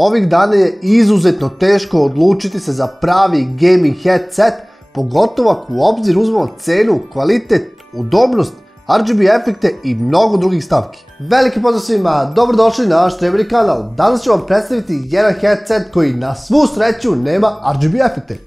Ovih dana je izuzetno teško odlučiti se za pravi gaming headset, pogotovo ako u obzir uzmemo cenu, kvalitet, udobnost, RGB efekte i mnogo drugih stavki. Veliki pozdrav svima, dobrodošli na naš Trebri kanal. Danas ću vam predstaviti jedan headset koji na svu sreću nema RGB efekte.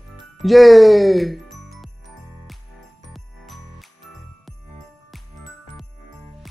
Jeee!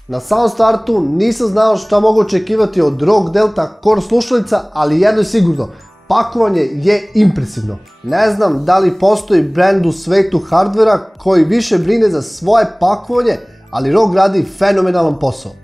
Na samom startu nisam znao šta mogu očekivati od ROG Delta Core slušalica, ali jedno je sigurno, pakovanje je impresivno. Ne znam da li postoji brand u svetu hardvera koji više brine za svoje pakovanje, ali ROG radi fenomenalan posao.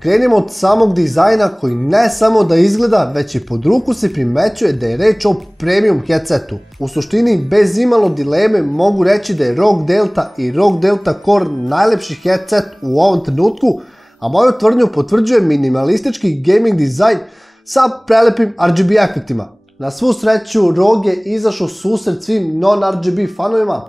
Krenimo od samog dizajna koji ne samo da izgleda, već i pod ruku se primećuje da je reč o premium headsetu. U suštini, bez imalo dileme mogu reći da je ROG Delta i ROG Delta Core najlepši headset u ovom trenutku, a moju tvrdnju potvrđuje minimalistički gaming dizajn sa prelepim RGB efektima. Na svu sreću, ROG je izašao susret svim non-RGB fanovima,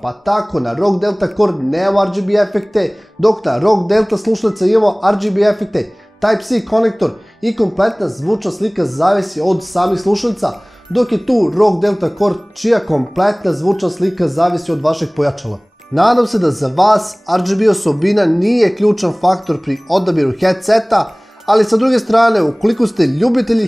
pa tako na ROG Delta Core nema RGB efekte, dok na ROG Delta slušalica imamo RGB efekte, Type-C konektor i kompletna zvučna slika zavisi od samih slušalica, dok je tu ROG Delta Core čija kompletna zvučna slika zavisi od vašeg pojačala. Nadam se da za vas RGB osobina nije ključan faktor pri odabiru headseta, ali sa druge strane, ukoliko ste ljubitelji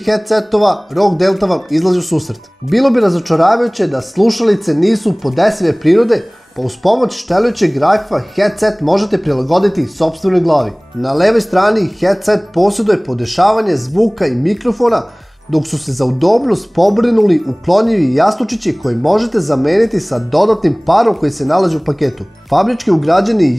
headsetova, ROG Delta vam izlazi u susret. Bilo bi razočaravajuće da slušalice nisu podesive prirode, pa uz pomoć štelujućeg grajfa headset možete prilagoditi sobstvenoj glavi. Na levoj strani headset posjeduje podešavanje zvuka i mikrofona, dok su se za udobnost pobrinuli uklonjivi jastučići koji možete zameniti sa dodatnim parom koji se nalazi u paketu. Fabrički ugrađeni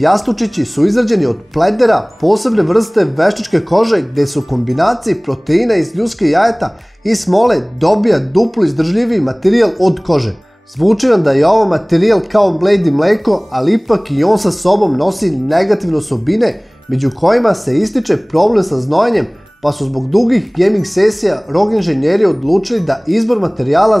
jastučići su izrađeni od pledera posebne vrste veštačke kože gdje su kombinaciji proteina iz ljuske jajeta i smole dobija duplo izdržljiviji materijal od kože. Zvuči vam da je ovo materijal kao blade i mleko, ali ipak i on sa sobom nosi negativne osobine, među kojima se ističe problem sa znojenjem, pa su zbog dugih gaming sesija ROG inženjeri odlučili da izbor materijala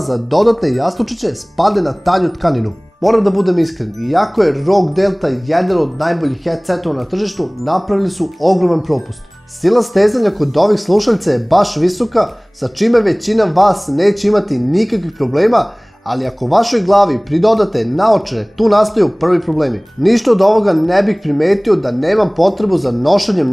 za dodatne jastučiće spade na tanju tkaninu. Moram da budem iskren, iako je ROG Delta jedan od najboljih headsetova na tržištu, napravili su ogroman propust. Sila stezanja kod ovih slušalica je baš visoka, sa čime većina vas neće imati nikakvih problema, ali ako vašoj glavi pridodate naočare, tu nastaju prvi problemi. Ništa od ovoga ne bih primetio da nemam potrebu za nošenjem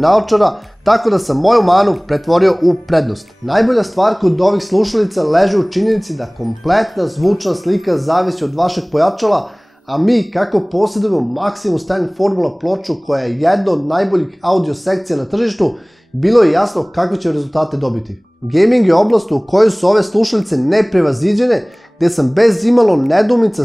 naočara, tako da sam moju manu pretvorio u prednost. Najbolja stvar kod ovih slušalica leže u činjenici da kompletna zvučna slika zavisi od vašeg pojačala, a mi kako posjedujemo Maximum Stand Formula ploču koja je jedna od najboljih audio sekcija na tržištu, bilo je jasno kakve će rezultate dobiti. Gaming je oblast u kojoj su ove slušalice neprevaziđene, gdje sam bez imalo nedumica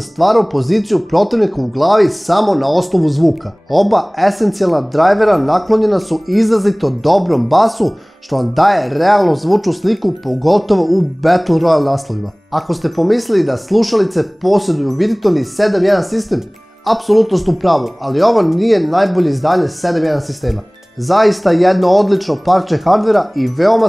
stvarao poziciju protivnika u glavi samo na osnovu zvuka. Oba esencijalna drajvera naklonjena su izrazito dobrom basu, što vam daje realnu zvučnu sliku, pogotovo u Battle Royale naslovima. Ako ste pomislili da slušalice posjeduju Viditoni 7.1 sistem, apsolutno ste u pravu, ali ovo nije najbolje izdanje 7.1 sistema. Zaista jedno odlično parče hardvera i veoma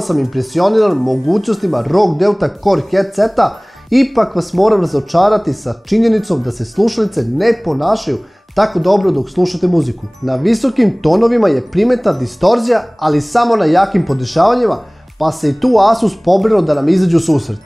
sam impresioniran mogućnostima ROG Delta Core headseta, ipak vas moram razočarati sa činjenicom da se slušalice ne ponašaju tako dobro dok slušate muziku. Na visokim tonovima je primeta distorzija, ali samo na jakim podešavanjima, pa se i tu Asus pobrino da nam izađu susret.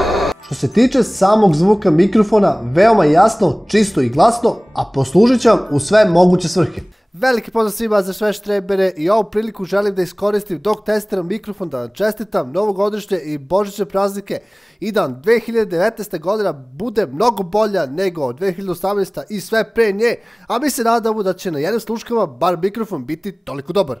Što se tiče samog zvuka mikrofona, veoma jasno, čisto i glasno, a poslužit će vam u sve moguće svrhe. Veliki pozdrav svima za sve štrebere i ovu priliku želim da iskoristim dok testiram mikrofon da čestitam novogodišnje i božićne praznike i da 2019. godina bude mnogo bolja nego 2018. i sve pre nje, a mi se nadamo da će na jednom sluškama bar mikrofon biti toliko dobar.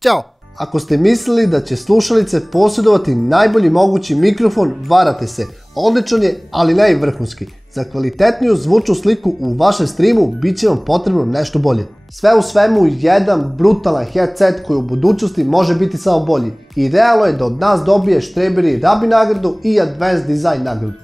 Ćao! Ako ste mislili da će slušalice posjedovati najbolji mogući mikrofon, varate se. Odličan je, ali ne i vrhunski. Za kvalitetniju zvučnu sliku u vašem streamu bit će vam potrebno nešto bolje. Sve u svemu jedan brutalan headset koji u budućnosti može biti samo bolji. I realno je da od nas dobije Štreberi Rabi nagradu i Advanced Design nagradu.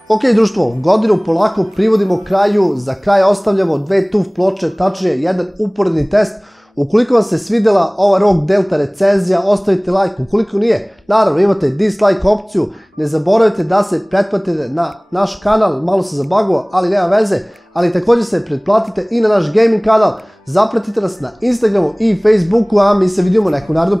Ok društvo, godinu polako privodimo kraju, za kraj ostavljamo dve TUF ploče, tačnije jedan uporedni test. Ukoliko vam se svidela ova ROG Delta recenzija, ostavite like, ukoliko nije, naravno imate dislike opciju, ne zaboravite da se pretplatite na naš kanal, malo se zabaguo, ali nema veze, ali također se pretplatite i na naš gaming kanal, zapratite nas na Instagramu i Facebooku, a mi se vidimo neku narodnu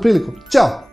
priliku. Ćao!